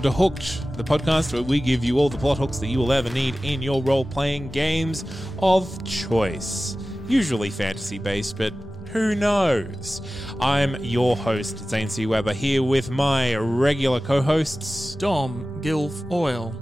welcome to Hooked, the podcast where we give you all the plot hooks that you will ever need in your role playing games of choice. Usually fantasy based, but who knows? I'm your host, Zane C. Weber, here with my regular co hosts, Dom Gilfoyle.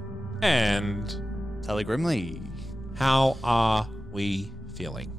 and Tully Grimley. how are we feeling?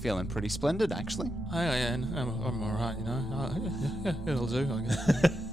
Feeling pretty splendid, actually. I, I, I'm, I'm all right, you know. Uh, it'll do. I guess.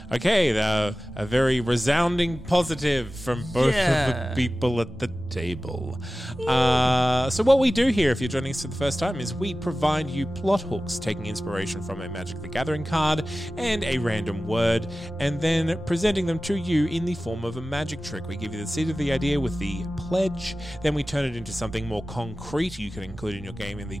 Okay, the, a very resounding positive from both Yeah. of the people at the table. Uh, so, what we do here, if you're joining us for the first time, is we provide you plot hooks, taking inspiration from a Magic the Gathering card and a random word, and then presenting them to you in the form of a magic trick. We give you the seed of the idea with the pledge, then we turn it into something more concrete you can include in your game in the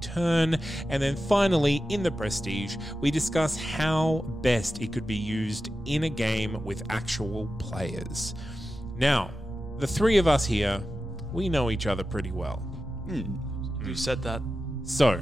turn, and then finally, in the prestige, we discuss how best it could be used in a game with actual players. Now, the three of us here, we know each other pretty well. Hmm. you hmm. said that. So,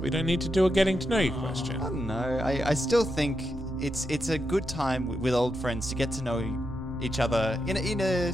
we don't need to do a getting to know you question. I question. don't know. I, I still think it's it's a good time w- with old friends to get to know each other in a, in a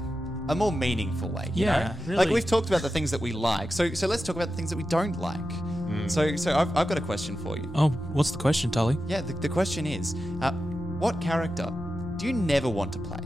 a more meaningful way. you Yeah, know? really. Like we've talked about the things that we like. So so let's talk about the things that we don't like. Hmm. So so I've, I've got a question for you. Oh, what's the question, Tully? Yeah, the, the question is, uh, what character do you never want to play?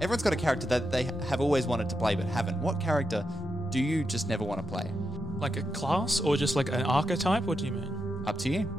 Everyone's got a character that they have always wanted to play but haven't. What character do you just never want to play? Like a class or just like an archetype? What do you mean? Up to you.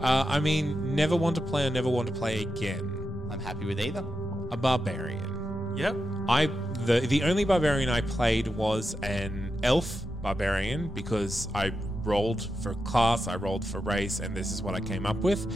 Uh, I mean, never want to play or never want to play again. I'm happy with either. A barbarian. Yep. I the the only barbarian I played was an elf barbarian because I rolled for class, I rolled for race, and this is what I came up with.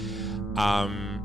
Um,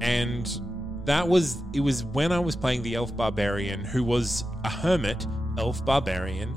and that was it was when I was playing the elf barbarian, who was a hermit elf barbarian,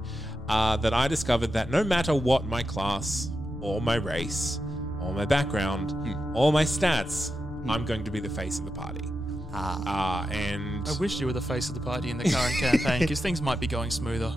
uh, that I discovered that no matter what my class or my race or my background or my stats, I'm going to be the face of the party. Ah. Uh, and I wish you were the face of the party in the current campaign because things might be going smoother.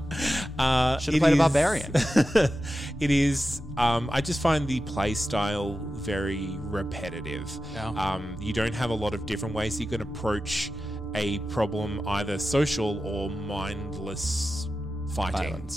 Uh, Should have it played a barbarian. it is. Um, I just find the play style very repetitive. Yeah. Um, you don't have a lot of different ways you can approach a problem, either social or mindless fighting.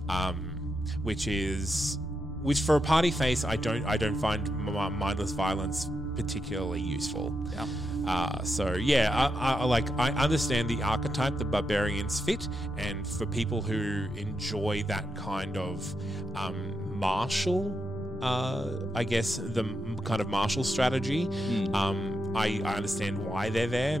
Um, which is, which for a party face, I don't, I don't find mindless violence particularly useful. Yeah. Uh, so yeah, I, I like I understand the archetype the barbarians fit, and for people who enjoy that kind of um, martial, uh, I guess the kind of martial strategy, um, I, I understand why they're there,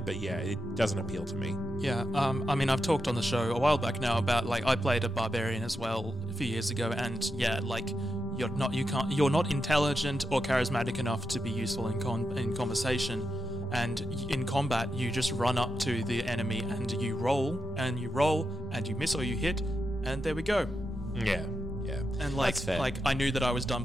but yeah, it doesn't appeal to me. Yeah, um, I mean, I've talked on the show a while back now about like I played a barbarian as well a few years ago, and yeah, like you're not you can't you're not intelligent or charismatic enough to be useful in con- in conversation, and in combat you just run up to the enemy and you roll and you roll and you miss or you hit, and there we go. Yeah, yeah. And like like I knew that I was done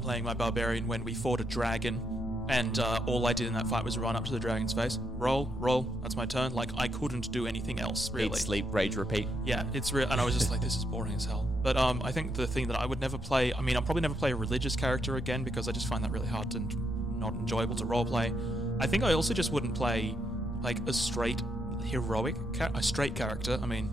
playing my barbarian when we fought a dragon. And uh, all I did in that fight was run up to the dragon's face, roll, roll. That's my turn. Like I couldn't do anything else, really. Eat, sleep, rage, repeat. Yeah, it's real, and I was just like, this is boring as hell. But um, I think the thing that I would never play, I mean, I'll probably never play a religious character again because I just find that really hard and not enjoyable to roleplay. I think I also just wouldn't play like a straight heroic, cha- a straight character. I mean,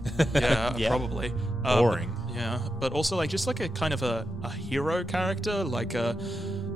yeah, Yeah. probably Uh, Boring. but- yeah, but also like just like a kind of a, a hero character, like a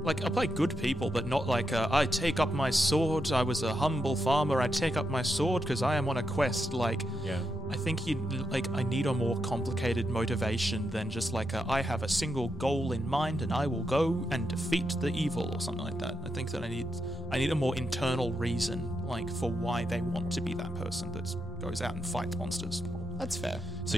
like I play good people, but not like uh, I take up my sword. I was a humble farmer. I take up my sword because I am on a quest. Like, Yeah. I think you like I need a more complicated motivation than just like a, I have a single goal in mind and I will go and defeat the evil or something like that. I think that I need I need a more internal reason like for why they want to be that person that goes out and fights monsters. That's fair. So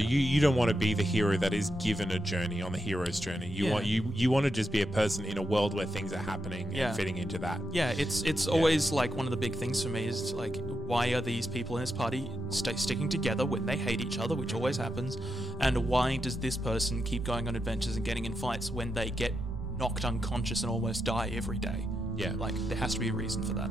you, you don't want to be the hero that is given a journey on the hero's journey. You Yeah. want you you want to just be a person in a world where things are happening Yeah. and fitting into that. Yeah, it's it's always like one of the big things for me is like why are these people in this party stay sticking together when they hate each other, which always happens, and why does this person keep going on adventures and getting in fights when they get knocked unconscious and almost die every day? Yeah. like there has to be a reason for that.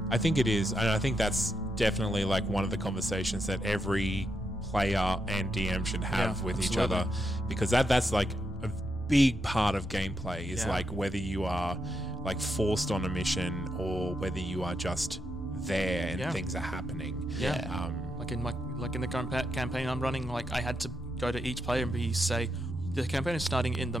I think it is, and I think that's definitely like one of the conversations that every player and DM should have Yeah, with each other, because that that's like a big part of gameplay is Yeah. like whether you are like forced on a mission or whether you are just there and Yeah. things are happening. Yeah. Um, Like in my like in the campa- campaign I'm running, like I had to go to each player and be say, the campaign is starting in the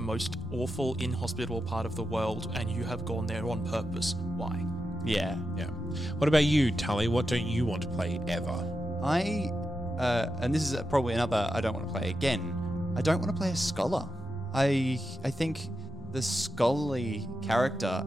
most awful, inhospitable part of the world, and you have gone there on purpose. Why? Yeah. yeah. What about you, Tully? What don't you want to play ever? I, uh, and this is probably another I don't want to play again. I don't want to play a scholar. I I think the scholarly character,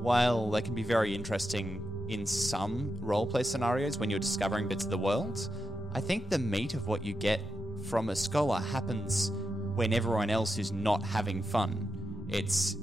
while they can be very interesting in some roleplay scenarios when you're discovering bits of the world, I think the meat of what you get from a scholar happens when everyone else is not having fun. It's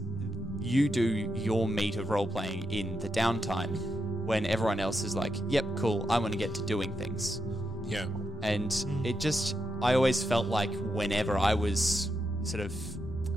you do your meat of role playing in the downtime when everyone else is like, yep, cool, I want to get to doing things. Yeah. And it just, I always felt like whenever I was sort of,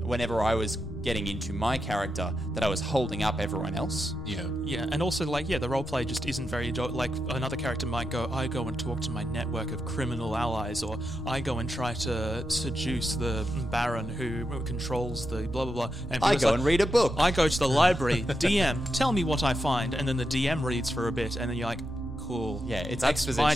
whenever I was getting into my character, that I was holding up everyone else. Yeah. Yeah, and also like yeah, the role play just isn't very jo- like another character might go, I go and talk to my network of criminal allies, or I go and try to seduce the Baron who controls the blah blah blah. And I go like, and read a book. I go to the library. DM, tell me what I find, and then the DM reads for a bit, and then you're like, cool. yeah, it's that's exposition. my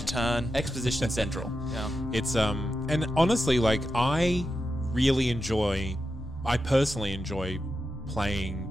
turn. Exposition Central. Yeah. It's um and honestly like I really enjoy I personally enjoy playing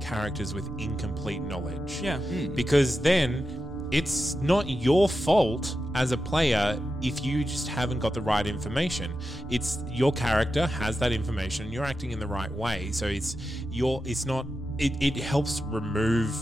characters with incomplete knowledge. Yeah. Because then it's not your fault as a player if you just haven't got the right information. It's your character has that information, you're acting in the right way. So it's your it's not it, it helps remove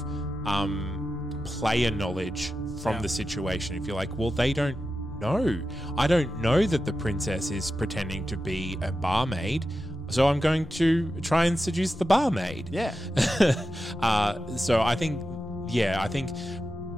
um player knowledge from Yeah. the situation. If you're like, well, they don't know. I don't know that the princess is pretending to be a barmaid. So I'm going to try and seduce the barmaid. Yeah. uh, so I think, yeah, I think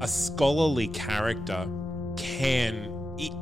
a scholarly character can.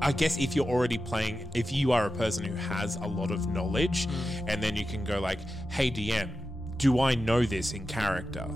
I guess if you're already playing, if you are a person who has a lot of knowledge, and then you can go like, "Hey DM, do I know this in character?"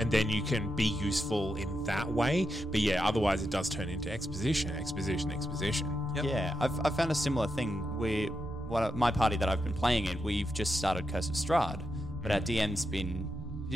And then you can be useful in that way. But yeah, otherwise it does turn into exposition, exposition, exposition. Yep. Yeah, I've, I've found a similar thing where what my party that I've been playing in, we've just started Curse of Strahd, but our DM's been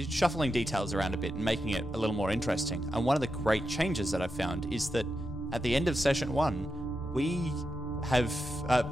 shuffling details around a bit and making it a little more interesting. And one of the great changes that I've found is that at the end of session one, we have uh,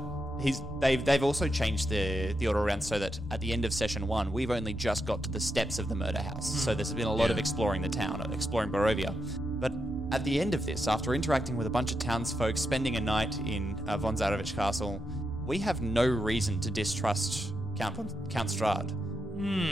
he's they've they've also changed the the order around so that at the end of session one, we've only just got to the steps of the murder house. So there's been a lot of exploring the town, exploring Barovia. But at the end of this, after interacting with a bunch of townsfolk, spending a night in uh, von Zarovich Castle, we have no reason to distrust Count von, Count Strahd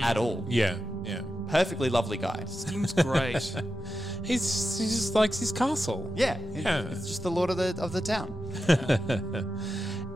at all. Yeah, yeah. Perfectly lovely guy. Seems great. He's he just likes his castle. Yeah, Yeah. it's just the lord of the of the town.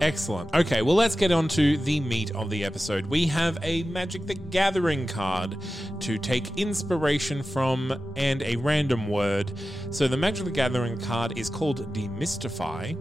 Excellent. Okay, well, let's get on to the meat of the episode. We have a Magic the Gathering card to take inspiration from and a random word. So, the Magic the Gathering card is called Demystify.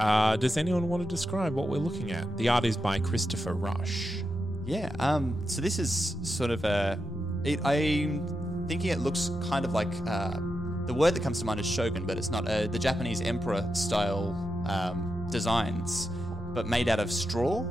Uh, does anyone want to describe what we're looking at? The art is by Christopher Rush. Yeah. Um. So this is sort of a. It, I'm thinking it looks kind of like uh, the word that comes to mind is shogun, but it's not. Uh, the Japanese emperor style um, designs, but made out of straw.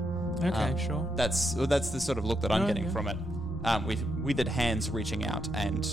Okay, Um, sure. That's well, that's the sort of look that I'm Oh, getting yeah. from it. Um, with withered hands reaching out and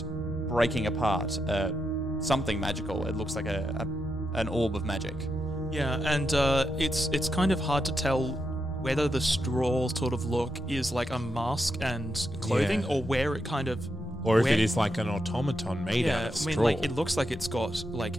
breaking apart uh, something magical. It looks like a, a an orb of magic. Yeah, and uh, it's it's kind of hard to tell whether the straw sort of look is like a mask and clothing, Yeah. or where it kind of Or if Where- it is like an automaton made out yeah, of I mean, like it looks like it's got like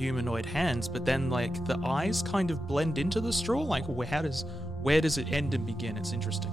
humanoid hands, but then like the eyes kind of blend into the straw. Like, where, how does where does it end and begin? It's interesting.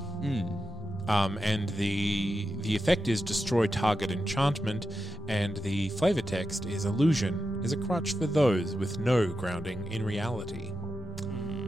Um, and the the effect is destroy target enchantment, and the flavor text is illusion is a crutch for those with no grounding in reality.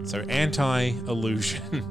So anti illusion.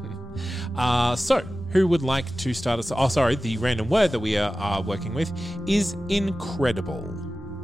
uh, so who would like to start us? Oh, sorry, the random word that we are, are working with is incredible.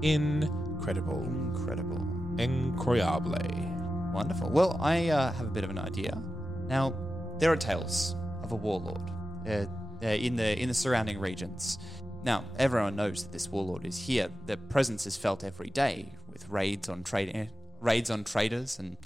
Incredible. Incredible. Incroyable. Wonderful. Well, I uh, have a bit of an idea. Now, there are tales of a warlord uh, uh, in the in the surrounding regions. Now, everyone knows that this warlord is here. Their presence is felt every day with raids on trade eh, raids on traders and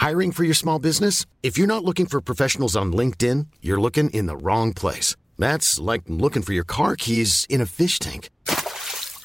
Hiring for your small business? If you're not looking for professionals on LinkedIn, you're looking in the wrong place. That's like looking for your car keys in a fish tank.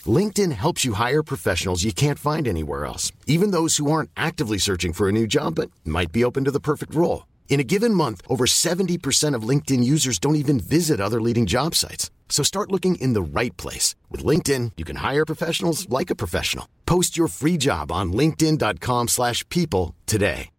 LinkedIn helps you hire professionals you can't find anywhere else, even those who aren't actively searching for a new job but might be open to the perfect role. In a given month, over 70% of LinkedIn users don't even visit other leading job sites. So start looking in the right place. With LinkedIn, you can hire professionals like a professional. Post your free job on linkedin.com/people slash people today.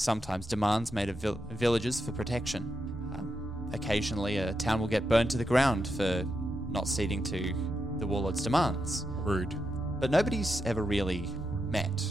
sometimes demands made of vil- villages for protection. Um, occasionally, a town will get burned to the ground for not ceding to the warlord's demands. Rude. But nobody's ever really met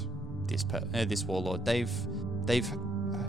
this per- uh, this warlord. They've they've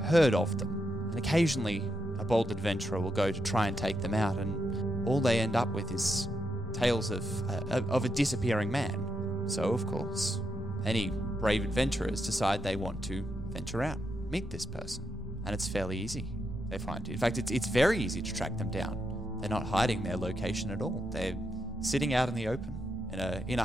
heard of them, and occasionally a bold adventurer will go to try and take them out, and all they end up with is tales of uh, of a disappearing man. So, of course, any brave adventurers decide they want to venture out, meet this person, and it's fairly easy. They find in fact it's it's very easy to track them down. They're not hiding their location at all. They're sitting out in the open in a in a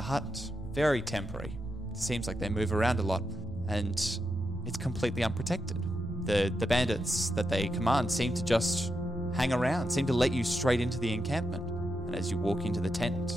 hut, very temporary. It seems like they move around a lot, and it's completely unprotected. The the bandits that they command seem to just hang around, seem to let you straight into the encampment. And as you walk into the tent,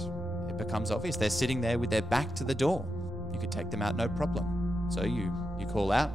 it becomes obvious they're sitting there with their back to the door. You could take them out no problem. So you you call out,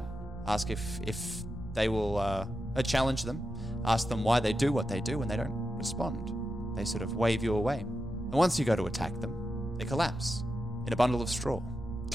ask if if they will uh, challenge them, ask them why they do what they do, and they don't respond. They sort of wave you away. And once you go to attack them, they collapse in a bundle of straw.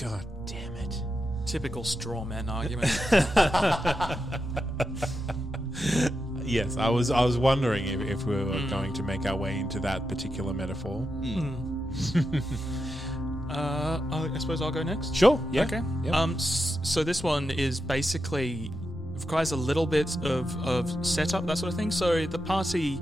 God damn it. Typical straw man argument. Yes, I was I was wondering if, if we were going to make our way into that particular metaphor. uh, I suppose I'll go next. Sure. Yeah. Okay. Yep. Um. So this one is basically requires a little bit of of setup, that sort of thing. So the party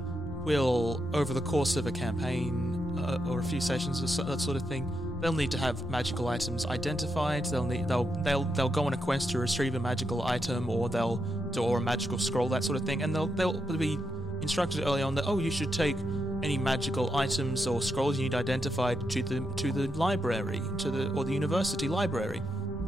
will, over the course of a campaign uh, or a few sessions or so, that sort of thing, they'll need to have magical items identified. They'll need they'll they'll they'll go on a quest to retrieve a magical item, or they'll or a magical scroll, that sort of thing, and they'll they'll be instructed early on that oh you should take any magical items or scrolls you need identified to the to the library to the or the university library.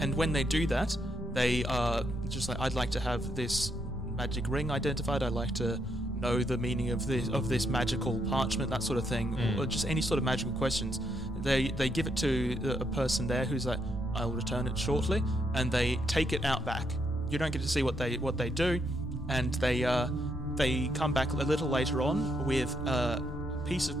And when they do that they are just like i'd like to have this magic ring identified. I'd like to know the meaning of this of this magical parchment that sort of thing or just any sort of magical questions. They they give it to a person there who's like i'll return it shortly and they take it out back. You don't get to see what they what they do and they uh they come back a little later on with a piece of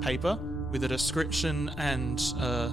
paper with a description and uh,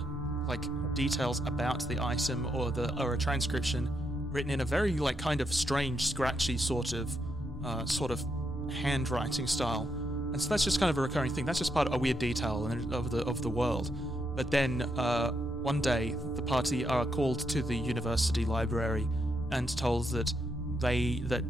like details about the item or the or a transcription written in a very like kind of strange, scratchy sort of uh, sort of handwriting style. And so that's just kind of a recurring thing. That's just part of a weird detail of the of the world. But then uh, one day the party are called to the university library and told that they that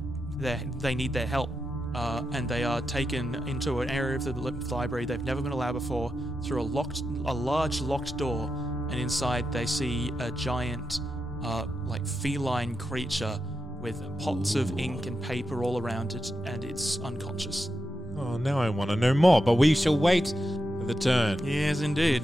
they need their help uh, and they are taken into an area of the library they've never been allowed before through a locked, a large locked door, and inside they see a giant, uh, like feline creature with pots of ink and paper all around it, and it's unconscious. Oh, now I want to know more, but we shall wait for the turn. Yes, indeed.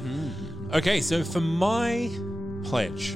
Okay, so for my pledge,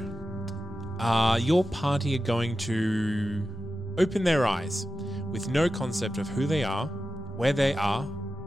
uh, your party are going to open their eyes with no concept of who they are, where they are,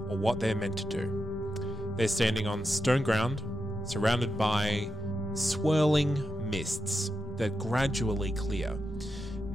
or what they're meant to do. They're standing on stone ground, surrounded by swirling mists that gradually clear.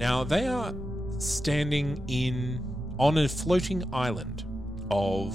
Now they are standing in on a floating island of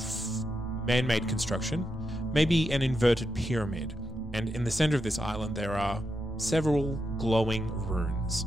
man made construction, maybe an inverted pyramid. And in the center of this island, there are several glowing runes.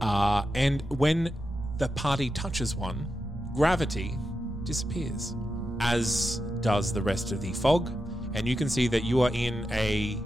Uh, and when the party touches one, gravity disappears, as does the rest of the fog. And you can see that you are in a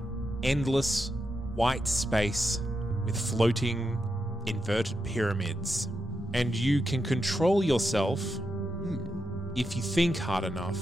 endless white space with floating inverted pyramids. And you can control yourself if you think hard enough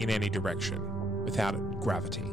in any direction without gravity.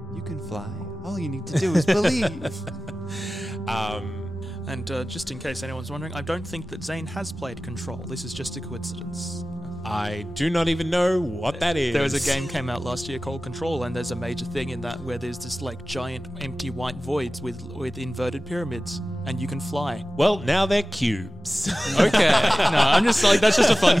You can fly. All you need to do is believe. Um, And uh, just in case anyone's wondering, I don't think that Zane has played Control. This is just a coincidence. I do not even know what that is. There was a game came out last year called Control, and there's a major thing in that where there's this like giant empty white voids with with inverted pyramids, and you can fly. Well, now they're cubes. Okay, no, I'm just like that's just a fun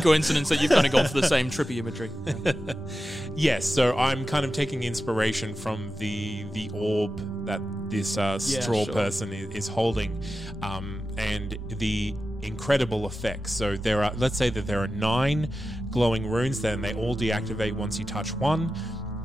coincidence that you've kind of gone for the same trippy imagery. yes, so I'm kind of taking inspiration from the the orb that this uh, Yeah, straw sure. person is, is holding, um, and the incredible effects. So there are, let's say that there are nine glowing runes, then they all deactivate once you touch one,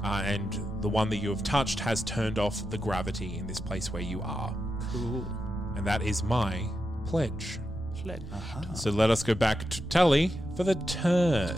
uh, and the one that you have touched has turned off the gravity in this place where you are. Cool. And that is my pledge. Fled. So let us go back to Tully for the turn.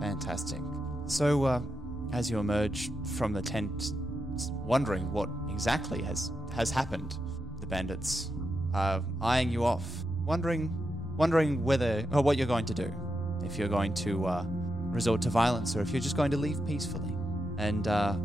Fantastic. So, uh, as you emerge from the tent, wondering what exactly has has happened, the bandits are eyeing you off, wondering, wondering whether or what you're going to do, if you're going to uh, resort to violence or if you're just going to leave peacefully. And uh,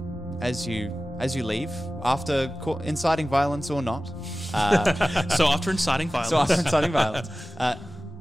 as you as you leave, after co- inciting violence or not, uh, So after inciting violence, so after inciting violence, uh,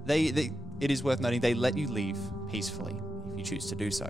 they, they it is worth noting they let you leave peacefully if you choose to do so.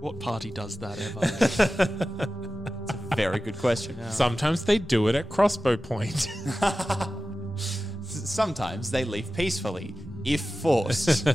what party does that ever? It's a very good question. Sometimes they do it at crossbow point. Sometimes they leave peacefully, if forced.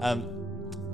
um,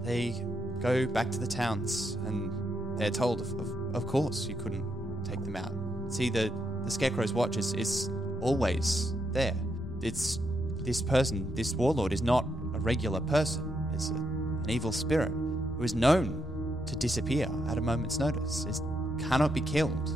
they go back to the towns and they're told, of, of, of course, you couldn't take them out. See, the, the Scarecrow's watch is, is always there. It's this person, this warlord, is not a regular person. It's a, an evil spirit who is known to disappear at a moment's notice. It cannot be killed.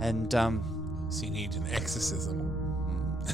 And um, so you need an exorcism.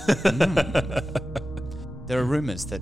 There are rumors that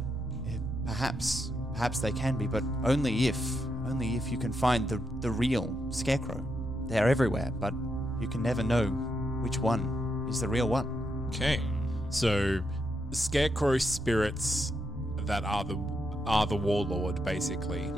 eh, perhaps perhaps they can be, but only if only if you can find the the real scarecrow. They are everywhere, but you can never know which one is the real one. Okay. So scarecrow spirits that are the are the warlord basically.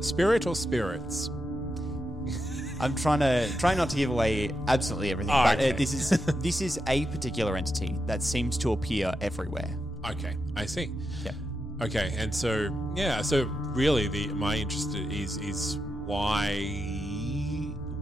Spirit or spirits? I'm trying to try not to give away absolutely everything, Oh, but uh, this is this is a particular entity that seems to appear everywhere. Okay, I see. Yeah. Okay, and so yeah, so really the my interest is is why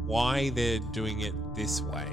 why they're doing it this way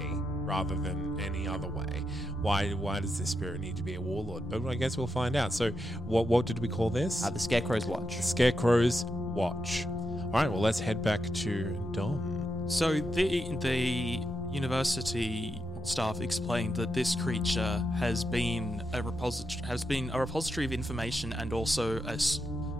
rather than any other way. Why why does this spirit need to be a warlord? But I guess we'll find out. So what what did we call this? Uh, the Scarecrow's watch. Scarecrow's watch. All right, well let's head back to Dom. So the the university staff explained that this creature has been a repository has been a repository of information and also a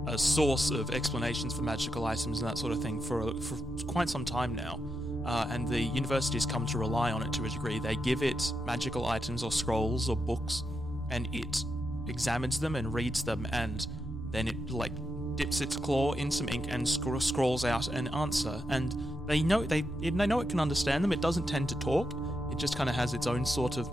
a source of explanations for magical items and that sort of thing for for quite some time now. Uh, and the universities come to rely on it to a degree. They give it magical items or scrolls or books, and it examines them and reads them, and then it like dips its claw in some ink and scr- scrawls out an answer. And they know they it, they know it can understand them. It doesn't tend to talk. It just kind of has its own sort of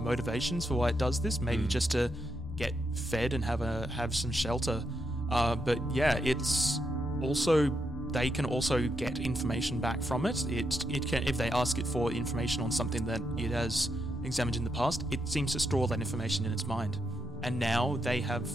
motivations for why it does this. Maybe just to get fed and have a have some shelter. Uh, but yeah, it's also they can also get information back from it. It it can if they ask it for information on something that it has examined in the past, it seems to store that information in its mind. And now they have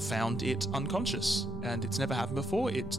found it unconscious, and it's never happened before. It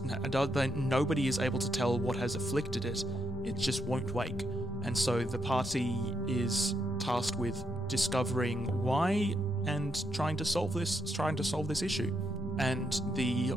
nobody is able to tell what has afflicted it. It just won't wake, and so the party is tasked with discovering why and trying to solve this, trying to solve this issue. And the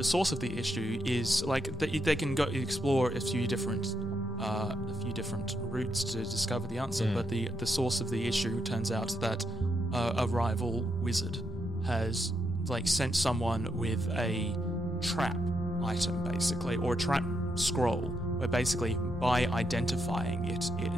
the source of the issue is like they, they can go explore a few different uh, a few different routes to discover the answer. But the the source of the issue turns out that uh, a rival wizard has like sent someone with a trap item, basically, or a trap scroll, where basically by identifying it, it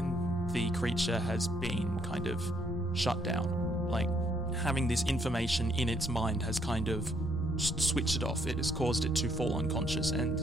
the creature has been kind of shut down. Like having this information in its mind has kind of switched it off. It has caused it to fall unconscious, and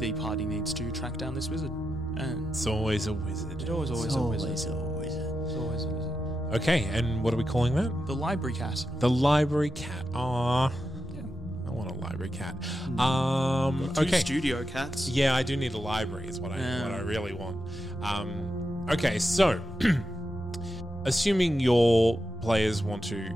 the party needs to track down this wizard. And It's always a wizard. it's always, always, Always a wizard. a wizard. It's always a wizard. Okay, and what are we calling that? The library cat. The library cat. Ah, Yeah. I want a library cat. Um, Two okay. studio cats. Yeah, I do need a library. Is what I Yeah. what I really want. Um, okay, so assuming your players want to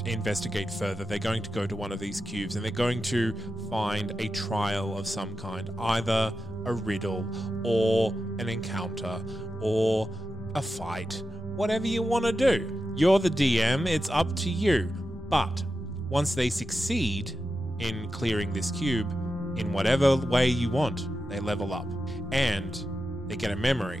investigate further, they're going to go to one of these cubes and they're going to find a trial of some kind, either a riddle or an encounter or a fight, whatever you want to do. You're the DM. It's up to you. But once they succeed in clearing this cube in whatever way you want, they level up and they get a memory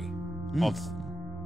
hmm. of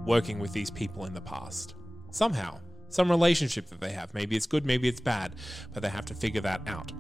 working with these people in the past. Somehow, some relationship that they have. Maybe it's good, maybe it's bad, but they have to figure that out.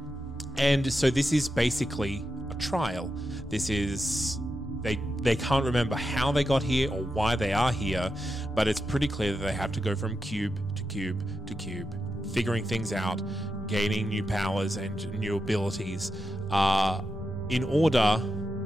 And so this is basically a trial. This is they they can't remember how they got here or why they are here, but it's pretty clear that they have to go from cube to cube to cube, figuring things out, gaining new powers and new abilities, uh, in order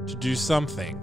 to do something.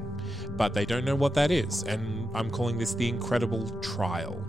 But they don't know what that is, and I'm calling this the incredible trial.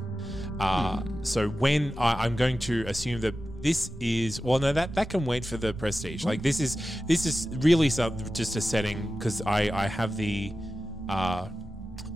Uh, So when I, I'm going to assume that this is well, no, that that can wait for the prestige. Like this is this is really some, just a setting because I I have the uh,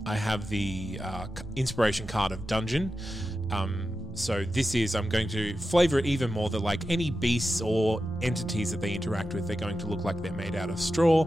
I have the uh, inspiration card of dungeon. Um, so this is I'm going to flavor it even more that like any beasts or entities that they interact with, they're going to look like they're made out of straw,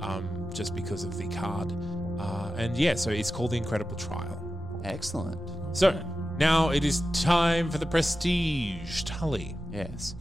um, just because of the card. Uh, and yeah, so it's called the Incredible Trial. Excellent. So now it is time for the prestige, Tully. Yes.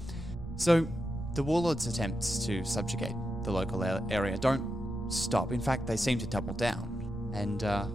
So the warlord's attempts to subjugate the local area don't stop. In fact, they seem to double down. And uh,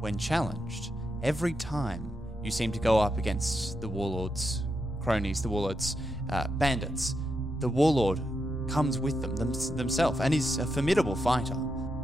when challenged, every time you seem to go up against the warlord's cronies, the warlord's uh, bandits, the warlord comes with them, them themselves, and is a formidable fighter,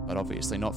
but obviously not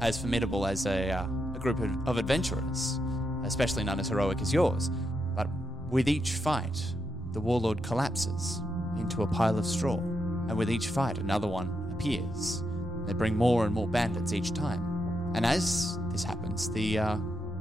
as formidable as a, uh, a group of, of adventurers, especially none as heroic as yours. But with each fight, the warlord collapses into a pile of straw, and with each fight, another one appears. They bring more and more bandits each time. And as this happens, the uh,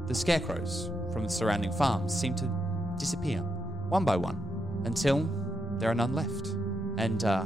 the scarecrows from the surrounding farms seem to disappear one by one until there are none left. And uh,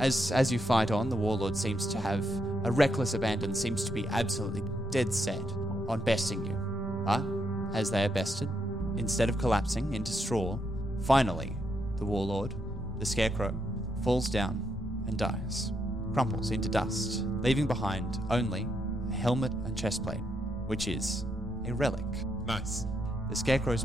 as as you fight on, the warlord seems to have a reckless abandon, seems to be absolutely dead set on besting you. But as they are bested, instead of collapsing into straw, finally the warlord, the scarecrow, falls down and dies, crumples into dust, leaving behind only a helmet and chestplate, which is a relic Nice. the Scarecrow's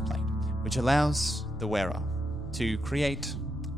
plate, which allows the wearer to create,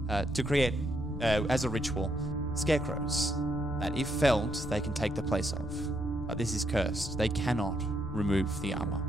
uh, to create uh, as a ritual, scarecrows that, if felled, they can take the place of. But this is cursed. They cannot remove the armor.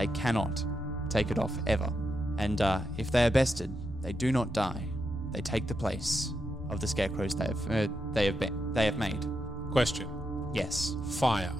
They cannot take it off ever. And uh, if they are bested, they do not die. They take the place of the scarecrows they have uh, they have been, they have made. Question. Yes, Fire.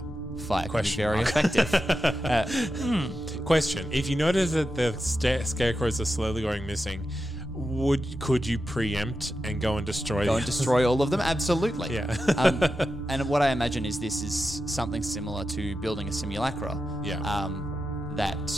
fire can be Question very effective. Uh, Question. If you notice that the sta- scarecrows are slowly going missing, would could you preempt and go and destroy go and destroy all of them? Absolutely. Yeah. um, and what I imagine is this is something similar to building a simulacra. Yeah. Um, that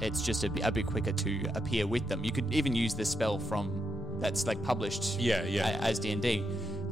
it's just a, a bit quicker to appear with them. You could even use the spell from that's like published. Yeah, yeah. a- as D and D,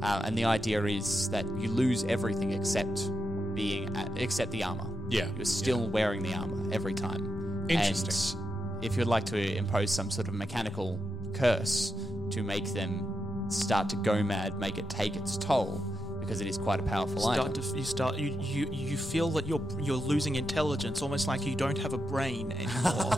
uh, and the idea is that you lose everything except being at, except the armor. Yeah, You're still wearing the armor every time. Interesting. And if you'd like to impose some sort of mechanical curse to make them start to go mad, make it take its toll, because it is quite a powerful Start item. to, you start you, you you feel that you're you're losing intelligence, almost like you don't have a brain anymore.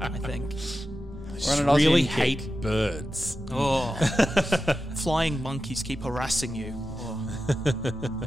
I think. We're on an I really Aussie kick. hate birds. Oh, flying monkeys keep harassing you. Oh.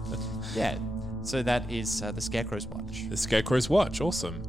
Yeah. So that is uh, the Scarecrow's Watch. The scarecrow's watch. Awesome.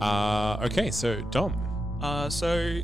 Uh, okay, so Dom. Uh, so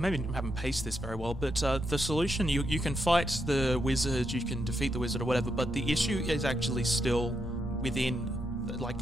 maybe I haven't paced this very well, but uh, the solution you you can fight the wizard, you can defeat the wizard or whatever, but the issue is actually still within, like,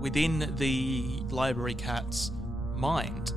within the library cat's mind.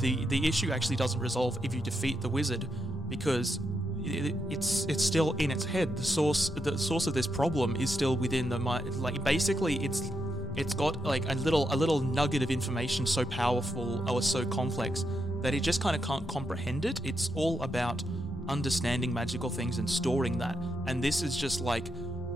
The the issue actually doesn't resolve if you defeat the wizard, because it, it's it's still in its head. The source the source of this problem is still within the mind. Like basically, it's it's got like a little a little nugget of information so powerful or so complex that it just kind of can't comprehend it. It's all about understanding magical things and storing that. And this is just like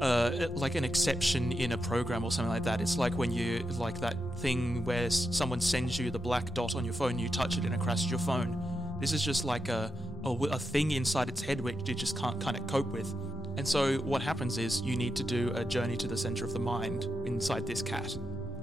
uh, like an exception in a program or something like that. It's like when you like that thing where someone sends you the black dot on your phone, you touch it and it crashes your phone. This is just like a a thing inside its head which it just can't kind of cope with. And so what happens is you need to do a journey to the center of the mind inside this cat.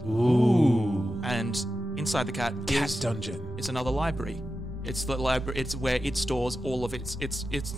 Ooh. And inside the cat, Cat is dungeon. it's another library. It's the library. It's where it stores all of its. It's it's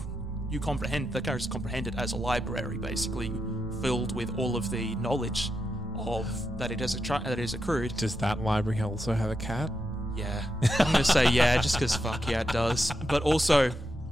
you comprehend the characters comprehend it as a library, basically filled with all of the knowledge of that it has attri- that it has accrued. Does that library also have a cat? Yeah, I'm gonna say yeah, just because fuck yeah, it does. But also,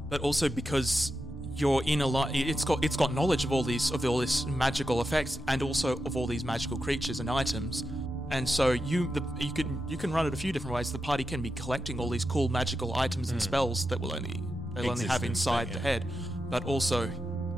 but also because you're in a lot. It's got it's got knowledge of all these of all this magical effects and also of all these magical creatures and items. And so you the, you can you can run it a few different ways. The party can be collecting all these cool magical items and spells that will only they'll only have inside thing, the head, but also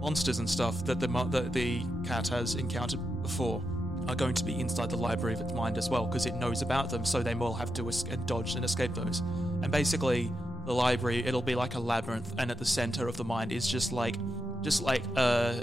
monsters and stuff that the that the cat has encountered before are going to be inside the library of its mind as well because it knows about them, so they will have to es- dodge and escape those. And basically, the library it'll be like a labyrinth, and at the center of the mind is just like, just like uh,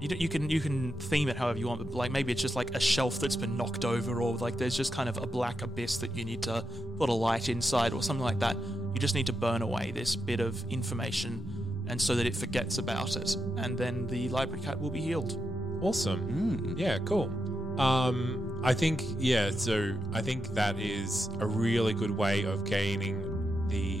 you, don't- you can you can theme it however you want, but like maybe it's just like a shelf that's been knocked over, or like there's just kind of a black abyss that you need to put a light inside, or something like that. You just need to burn away this bit of information, and so that it forgets about it, and then the library cat will be healed. Awesome. Yeah, cool. Um, I think yeah. So I think that is a really good way of gaining the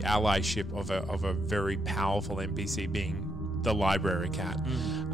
allyship of a of a very powerful NPC, being the library cat.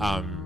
Um,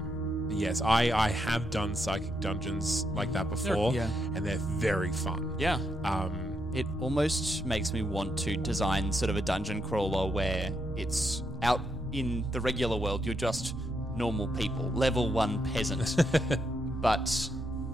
yes, I I have done psychic dungeons like that before, yeah. and they're very fun. Yeah. Um, It almost makes me want to design sort of a dungeon crawler where it's out in the regular world, you're just normal people, level one peasant. but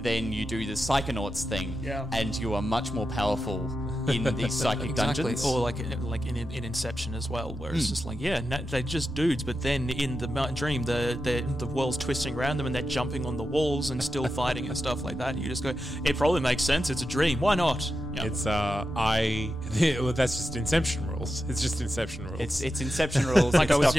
then you do the psychonauts thing, Yeah. and you are much more powerful in these psychic Exactly. dungeons. Or like like in, in Inception as well, where it's just like yeah, they're just dudes, but then in the dream, the, the the world's twisting around them and they're jumping on the walls and still fighting and stuff like that. And you just go, it probably makes sense. It's a dream. Why not? Yeah. it's uh, I well, that's just Inception rules. It's just Inception rules. It's it's Inception rules. Like it's I was, Doctor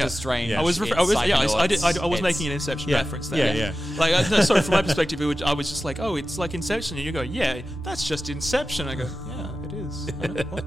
yeah. Strange. I was, refer- I it's was, yeah, I, was- I, did, I, I was making an Inception Yeah. reference there. Yeah, yeah. Like, I, no, sorry, from my perspective, it would, I was just like, oh, it's like Inception, and you go, yeah, that's just Inception. I go, yeah, it is. I know, what?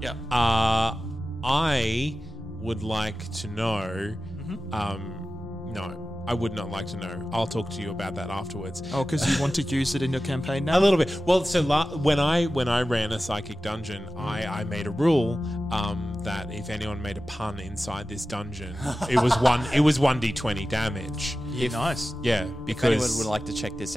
yeah. Uh, I would like to know. Mm-hmm. Um, no, I would not like to know. I'll talk to you about that afterwards. Oh, because you want to use it in your campaign now. A little bit. Well, so la- when I when I ran a psychic dungeon, I, I made a rule um, that if anyone made a pun inside this dungeon, it was one it was one d twenty damage. Yeah, nice. Yeah, If anyone would like to check this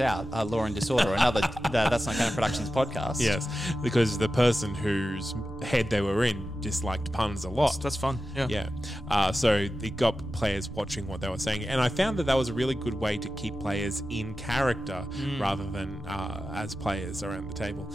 out, uh, Law and Disorder, another that, That's Not Canon Productions podcast. yes, because the person whose head they were in disliked puns a lot. That's fun. Yeah. Yeah. Uh, so it got players watching what they were saying. And I found that that was a really good way to keep players in character rather than uh, as players around the table.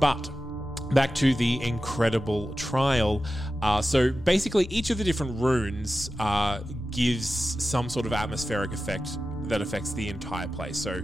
But back to the incredible trial. Uh, so basically, each of the different runes uh, gives some sort of atmospheric effect that affects the entire place. So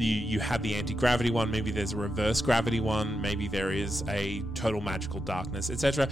you, you have the anti-gravity one maybe there's a reverse gravity one maybe there is a total magical darkness etc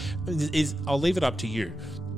i'll leave it up to you.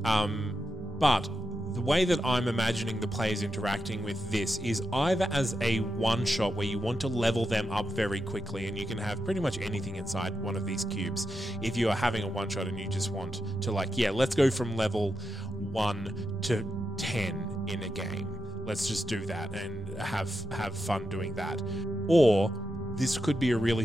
Um, but the way that i'm imagining the players interacting with this is either as a one shot where you want to level them up very quickly and you can have pretty much anything inside one of these cubes if you are having a one shot and you just want to like yeah let's go from level 1 to 10 in a game let's just do that and have have fun doing that. Or this could be a really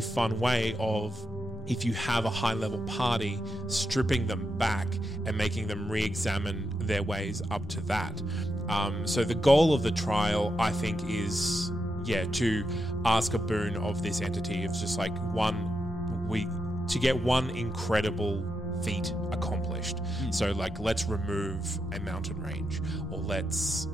fun way of if you have a high level party stripping them back and making them re-examine their ways up to that. Um, so the goal of the trial i think is yeah to ask a boon of this entity. Of just like one we to get one incredible feat accomplished. So, like, let's remove a mountain range, or let's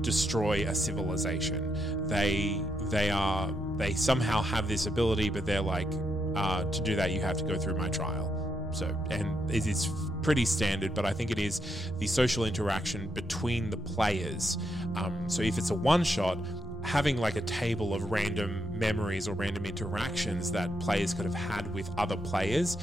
destroy a civilization. They they are they somehow have this ability, but they're like, uh, to do that, you have to go through my trial. So, and it is pretty standard, but I think it is the social interaction between the players. Um, so, if it's a one shot, having like a table of random memories or random interactions that players could have had with other players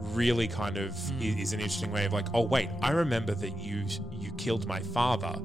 really kind of i- is an interesting way of like, oh wait, I remember that you you killed my father,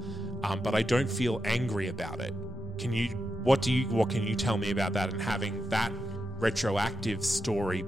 um, but I don't feel angry about it. Can you? What do you? What can you tell me about that? And having that retroactive story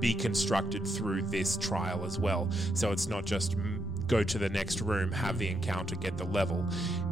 be constructed through this trial as well. So it's not just mm, go to the next room, have the encounter, get the level.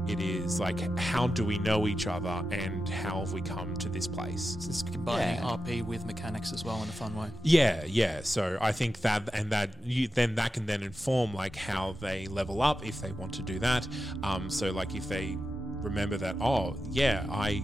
It is like, how do we know each other and how have we come to this place? It's combining Yeah. RP with mechanics as well in a fun way. Yeah, yeah. So I think that, and that you, then that can then inform like how they level up if they want to do that. Um, so like if they remember that, oh yeah, I,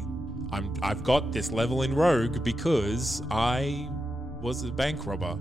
I'm I've got this level in Rogue because I was a bank robber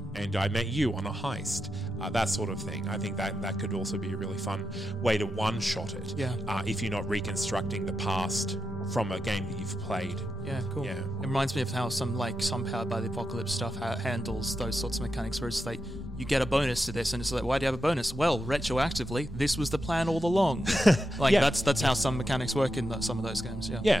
and I met you on a heist. Uh, that sort of thing. I think that that could also be a really fun way to one shot it. Yeah. Uh, if you're not reconstructing the past from a game that you've played. Yeah, cool. Yeah. It reminds me of how some like some Powered by the Apocalypse stuff ha- handles those sorts of mechanics, where it's like you get a bonus to this, and it's like, why do you have a bonus? Well, retroactively, this was the plan all along. like Yeah. that's that's how some mechanics work in th- some of those games. Yeah. Yeah,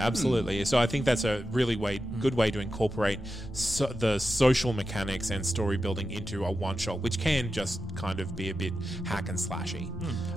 absolutely. So I think that's a really way, good way to incorporate so, the social mechanics and story building into a one shot, which can just kind of be a bit hack and slashy.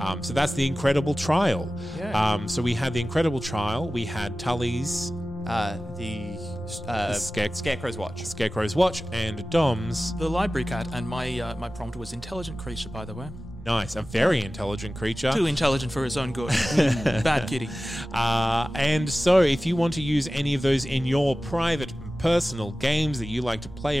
Um, so that's the Incredible Trial. Yeah. Um, so we had the Incredible Trial. We had Tully's Uh, the uh, Scare- Scarecrow's Watch. Scarecrow's Watch and Dom's The library cat, and my uh, my prompt was intelligent creature, by the way. nice, a very intelligent creature. Too intelligent for his own good. Bad kitty. Uh, and so, if you want to use any of those in your private, personal games that you like to play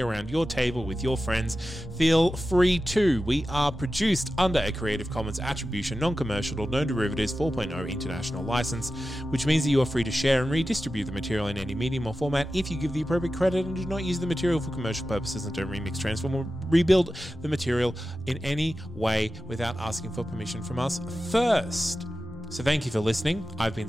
around your table with your friends, feel free to. We are produced under a Creative Commons Attribution, Non Commercial, No Derivatives 4.0 international license, which means that you are free to share and redistribute the material in any medium or format if you give the appropriate credit and do not use the material for commercial purposes and don't remix, transform, or rebuild the material in any way without asking for permission from us first. So thank you for listening. I've been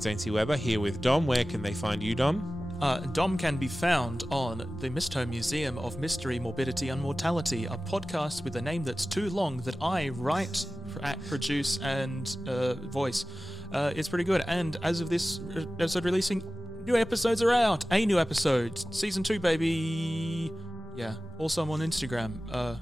Zane C. Weber here with Dom. Where can they find you, Dom? Uh, Dom can be found on the Misto Museum of Mystery, Morbidity, and Mortality, a podcast with a name that's too long that I write, act, produce, and uh, voice. Uh, it's pretty good. And as of this uh, episode releasing, new episodes are out. A new episode, season two, baby. Yeah. Also, I'm on Instagram. Uh,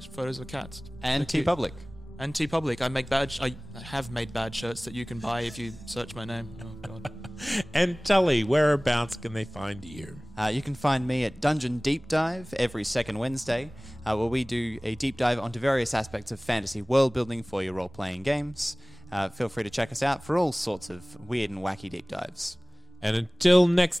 photos of cats. and TeePublic. And TeePublic. I make bad. Sh- I have made bad shirts that you can buy if you search my name. Oh God. And Tully, whereabouts can they find you? Uh, you can find me at Dungeon Deep Dive every second Wednesday, uh, where we do a deep dive onto various aspects of fantasy world building for your role playing games. Uh, feel free to check us out for all sorts of weird and wacky deep dives. And until next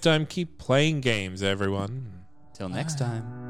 time, keep playing games, everyone. Till next time.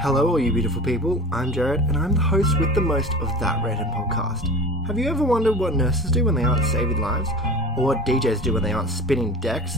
Hello, all you beautiful people. I'm Jared, and I'm the host with the most of That Random podcast. Have you ever wondered what nurses do when they aren't saving lives? Or what DJs do when they aren't spinning decks?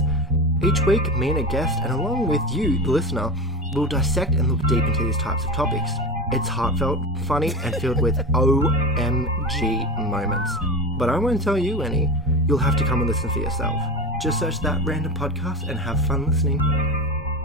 Each week, me and a guest, and along with you, the listener, will dissect and look deep into these types of topics. It's heartfelt, funny, and filled with OMG moments. But I won't tell you any. You'll have to come and listen for yourself. Just search That Random podcast and have fun listening.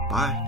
Bye.